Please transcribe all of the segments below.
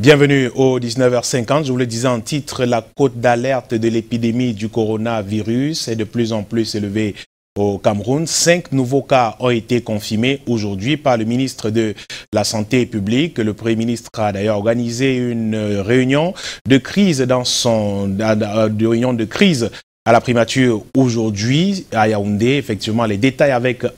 Bienvenue au 19h50. Je vous le disais en titre, la cote d'alerte de l'épidémie du coronavirus est de plus en plus élevée au Cameroun. Cinq nouveaux cas ont été confirmés aujourd'hui par le ministre de la Santé publique. Le Premier ministre a d'ailleurs organisé une réunion de crise dans son réunion de crise à la primature aujourd'hui à Yaoundé. Effectivement, les détails avec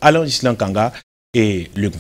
Alain Gislan Kanga et Luc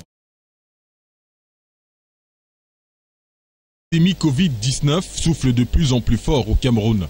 L'épidémie Covid-19 souffle de plus en plus fort au Cameroun.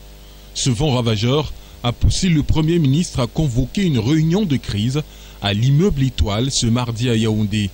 Ce vent ravageur a poussé le Premier ministre à convoquer une réunion de crise à l'immeuble Étoile ce mardi à Yaoundé.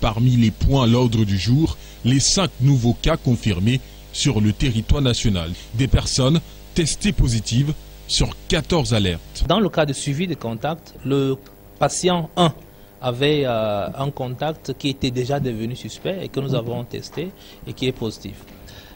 Parmi les points à l'ordre du jour, les cinq nouveaux cas confirmés sur le territoire national. Des personnes testées positives sur 14 alertes. Dans le cas de suivi de contact, le patient 1 avait euh, un contact qui était déjà devenu suspect et que nous avons testé et qui est positif.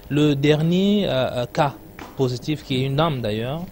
Le dernier euh, euh, cas positif, qui est une dame d'ailleurs,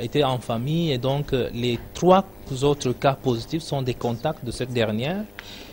était en famille et donc les trois autres cas positifs sont des contacts de cette dernière.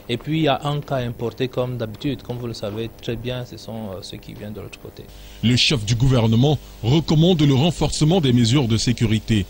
Et puis il y a un cas importé comme d'habitude, comme vous le savez très bien, ce sont ceux qui viennent de l'autre côté. Le chef du gouvernement recommande le renforcement des mesures de sécurité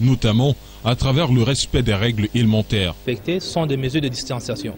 notamment à travers le respect des règles élémentaires. Sont des mesures de distanciation.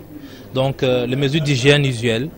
Donc euh, les mesures d'hygiène usuelles,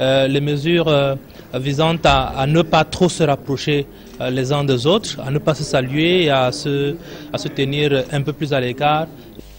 euh, les mesures euh, visant à, ne pas trop se rapprocher les uns des autres, à ne pas se saluer et à se, à se tenir un peu plus à l'écart.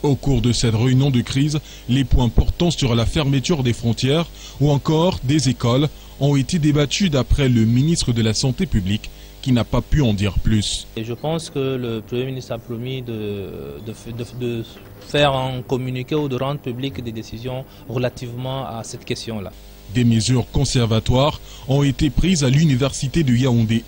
Au cours de cette réunion de crise, les points portant sur la fermeture des frontières ou encore des écoles ont été débattus d'après le ministre de la Santé publique qui n'a pas pu en dire plus. Et je pense que le Premier ministre a promis de, de, faire un communiqué ou de rendre public des décisions relativement à cette question-là. Des mesures conservatoires ont été prises à l'université de Yaoundé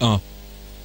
1.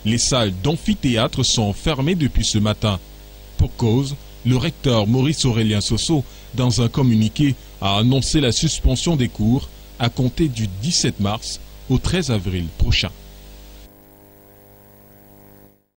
Les salles d'amphithéâtre sont fermées depuis ce matin. Pour cause, le recteur Maurice Aurélien Soso, dans un communiqué, a annoncé la suspension des cours à compter du 17 mars au 13 avril prochain.